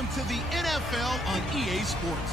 welcome to the NFL on EA Sports.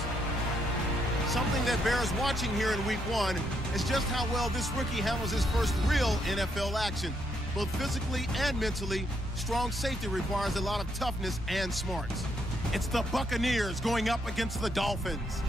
Something that bears watching here in week one is just how well this rookie handles his first real NFL action. Both physically and mentally, strong safety requires a lot of toughness and smarts. It's the Buccaneers going up against the Dolphins.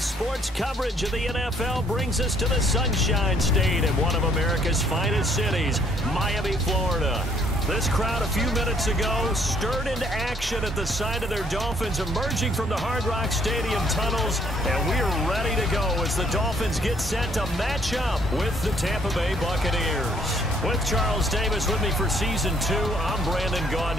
Sports coverage of the NFL brings us to the Sunshine State in one of America's finest cities, Miami, Florida. This crowd a few minutes ago stirred into action at the side of their Dolphins emerging from the Hard Rock Stadium tunnels, and we are ready to go as the Dolphins get set to match up with the Tampa Bay Buccaneers. With Charles Davis with me for Season 2, I'm Brandon Gaudin,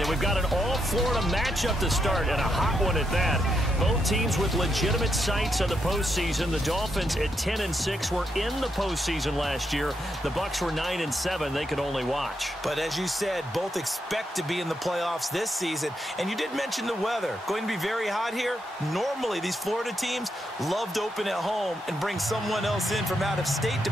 and we've got an all-Florida matchup to start, and a hot one at that. Both teams with legitimate sights on the postseason. The Dolphins at 10 and 6 were in the postseason last year. The Bucks were 9 and 7. They could only watch. But as you said, both expect to be in the playoffs this season. And you did mention the weather. Going to be very hot here. Normally, these Florida teams love to open at home and bring someone else in from out of state to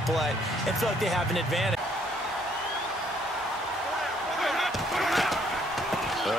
play and feel like they have an advantage.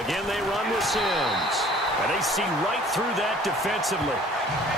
Again, they run with Sims. And they see right through that defensively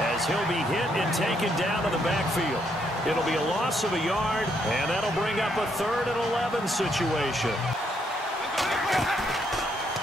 as he'll be hit and taken down to the backfield. It'll be a loss of a yard, and that'll bring up a third and 11 situation.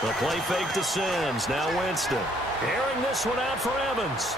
The play fake to Sims. Now Winston. Airing this one out for Evans.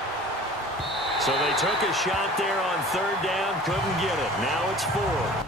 So they took a shot there on third down, couldn't get it. Now it's four.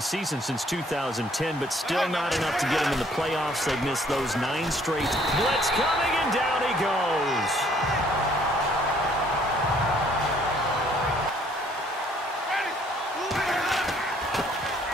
Season since 2010, but still not enough to get him in the playoffs. They've missed those nine straight. Blitz coming, and down he goes.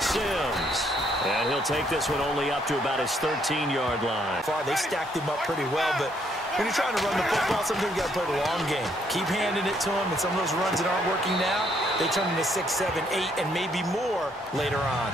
Sims. And he'll take this one only up to about his 13-yard line. Far, they stacked him up pretty well, but when you're trying to run the football, sometimes you got to play the long game. Keep handing it to him, and some of those runs that aren't working now, they turn into six, seven, eight, and maybe more later on.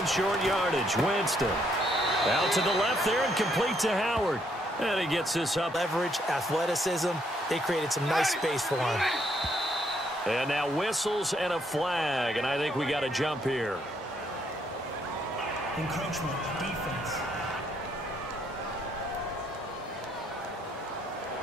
Third and short yardage. Winston. Out to the left there and complete to Howard. And he gets this up. Leverage, athleticism. They created some nice space for him. And now whistles and a flag. And I think we got a jump here. Encroachment, defense.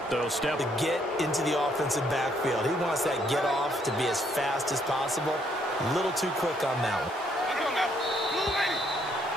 So step. To get into the offensive backfield. He wants that get off to be as fast as possible. A little too quick on that one.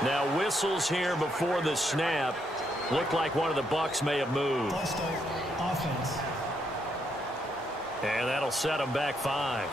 Now whistles here before the snap. Looked like one of the Bucks may have moved. Offense. And that'll set them back five.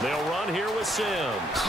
They'll run here with Sims.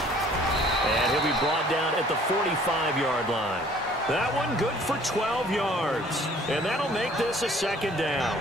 And he'll be brought down at the 45-yard line. That one good for 12 yards. And that'll make this a second down.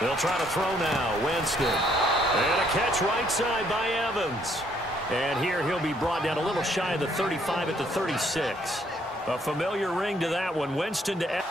They'll try to throw now. Winston. And a catch right side by Evans. And here he'll be brought down a little shy of the 35 at the 36. A familiar ring to that one. Winston to Evans.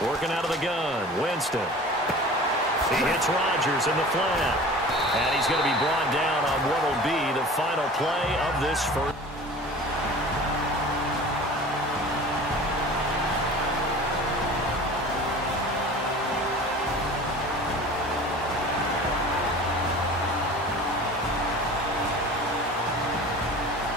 Working out of the gun. Winston. He hits Rodgers in the flat. And he's going to be brought down on what will be the final play of this first.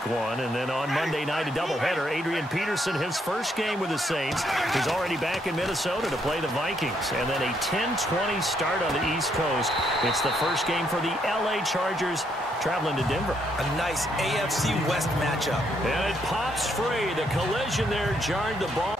Week one. And then on Monday night, a doubleheader. Adrian Peterson, his first game with the Saints. He's already back in Minnesota to play the Vikings. And then a 10-20 start on the East Coast. It's the first game for the L.A. Chargers traveling to Denver. A nice AFC West matchup. And it pops free. The collision there jarred the ball.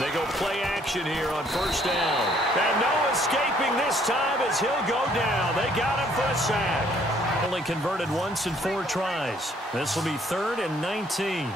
They go play action here on first down. And no escaping this time as he'll go down. They got him for a sack. Only converted once in four tries. This will be third and 19.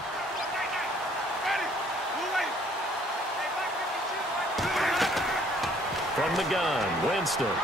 From the gun, Winston.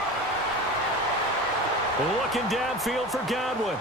Looking downfield for Godwin.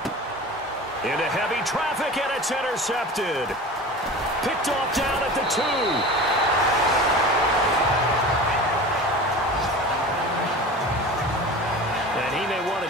Into heavy traffic, and it's intercepted. Picked off down at the two.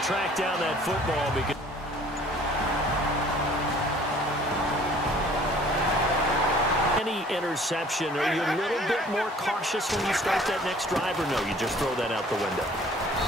Track down that football because... Any interception, are you a little bit more cautious when you start that next drive, or no, you just throw that out the window?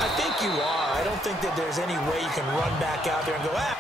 I think you are. I don't think that there's any way you can run back out there and go, ah.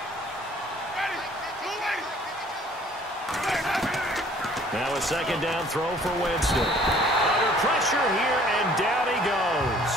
Now a second down throw for Winston. Under pressure here, and down he goes.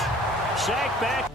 Sack back.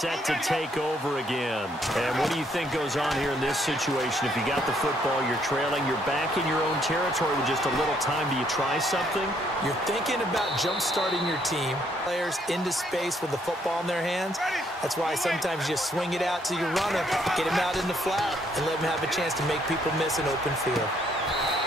Set to take over again. And what do you think goes on here in this situation? If you got the football, you're trailing, you're back in your own territory with just a little time. Do you try something? You're thinking about jump-starting your team. Players into space with the football in their hands. That's why sometimes you swing it out to your runner, get him out in the flat, and let him have a chance to make people miss an open field.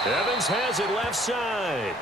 Evans has it left side.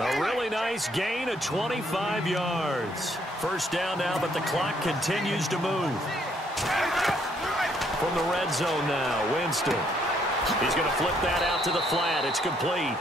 A really nice gain of 25 yards. First down now, but the clock continues to move. From the red zone now, Winston. He's going to flip that out to the flat. It's complete.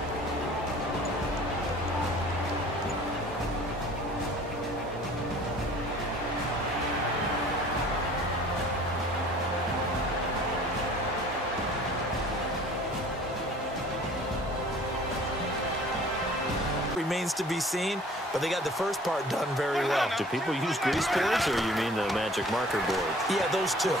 Remains to be seen, but they got the first part done very well. Do people use grease boards, or you mean the magic marker board? Yeah, those two.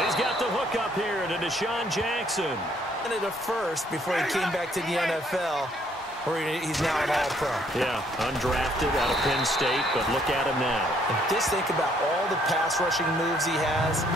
He's got the hook up here to DeSean Jackson. And at a first before he came back to the NFL, where he's now an all-pro. Yeah, undrafted out of Penn State, but look at him now. Just think about all the pass rushing moves he has.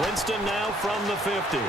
Winston now from the 50.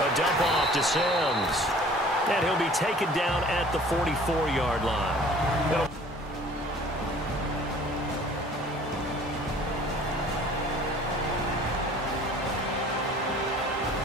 A dump off to Sims. And he'll be taken down at the 44-yard line. It'll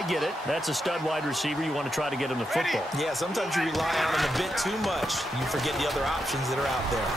get it. That's a stud wide receiver. You want to try to get him the football. Yeah, sometimes you rely on him a bit too much. You forget the other options that are out there.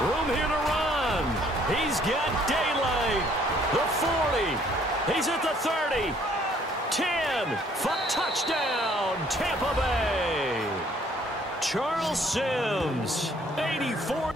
Room here to run. He's got daylight. The 40. He's at the 30. 10. for Touchdown, Tampa Bay. Charles Sims, 84.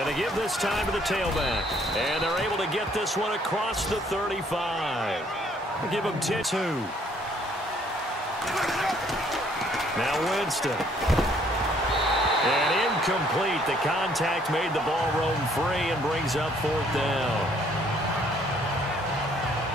Going to give this time to the tailback. And they're able to get this one across the 35. Give them 10-2. Now Winston. And incomplete. The contact made the ball roam free and brings up fourth down.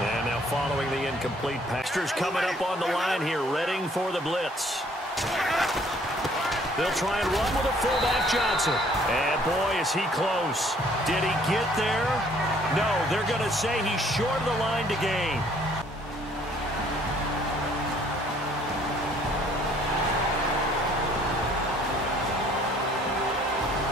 And now following the incomplete Pastors coming up on the line here, readying for the blitz. They'll try and run with a fullback Johnson. And boy, is he close. Did he get there? No, they're going to say he's short of the line to gain.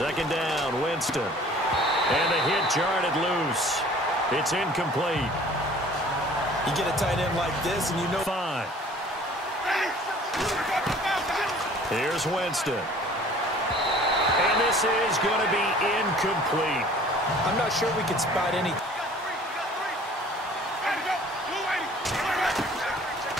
Second down, Winston. And the hit jarred it loose. It's incomplete. You get a tight end like this, and you know... Five. Here's Winston. And this is going to be incomplete. I'm not sure we could spot any...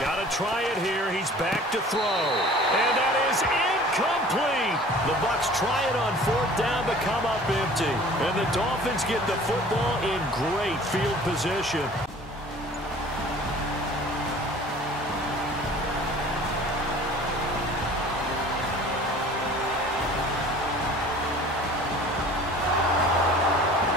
Got to try it here. He's back to throw. And that is incomplete. The Bucks try it on fourth down but come up empty. And the Dolphins get the football in great field position.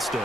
Winston.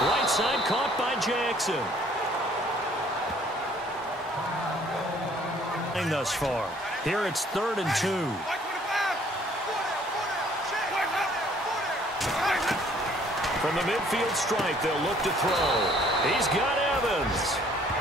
Right side caught by Jackson. Thus far. Here it's third and two. From the midfield stripe, they'll look to throw. He's got Evans.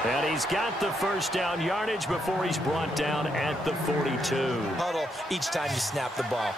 And he's got the first down yardage before he's brought down at the 42. Huddle each time you snap the ball.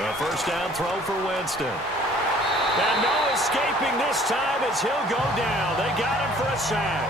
The first down throw for Winston. And no escaping this time as he'll go down. They got him for a sack.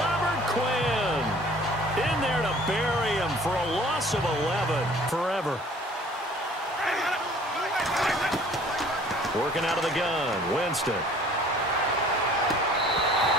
Robert Quinn in there to bury him for a loss of 11 forever. Working out of the gun, Winston.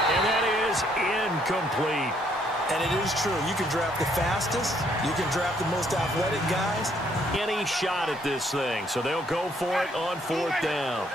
And that is incomplete. And it is true. You can draft the fastest. You can draft the most athletic guys. Any shot at this thing, so they'll go for it on fourth down.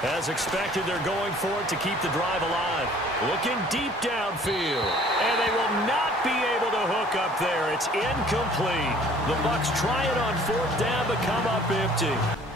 As expected, they're going for it to keep the drive alive. Looking deep downfield. And they will not be able to hook up there. It's incomplete. The Bucks try it on fourth down, but come up empty.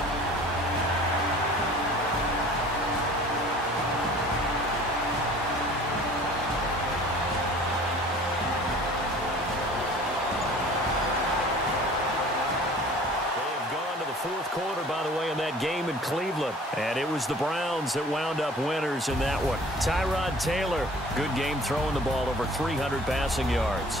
Fourth quarter, by the way, in that game in Cleveland. And it was the Browns that wound up winners in that one. Tyrod Taylor, good game throwing the ball over 300 passing yards.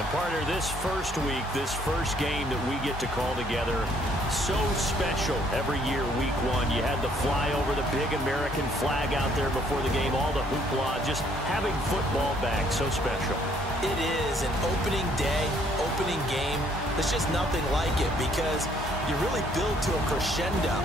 And partner, this first week, this first game that we get to call together, so special every year, week one. You had the fly over the big American flag out there before the game, all the hoopla, just having football back, so special. It is an opening day, opening game. There's just nothing like it because you really build to a crescendo.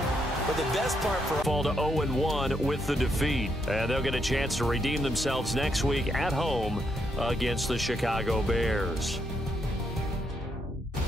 But the best part for fall to 0-1 with the defeat. And they'll get a chance to redeem themselves next week at home against the Chicago Bears.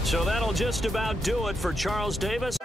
So that'll just about do it for Charles Davis.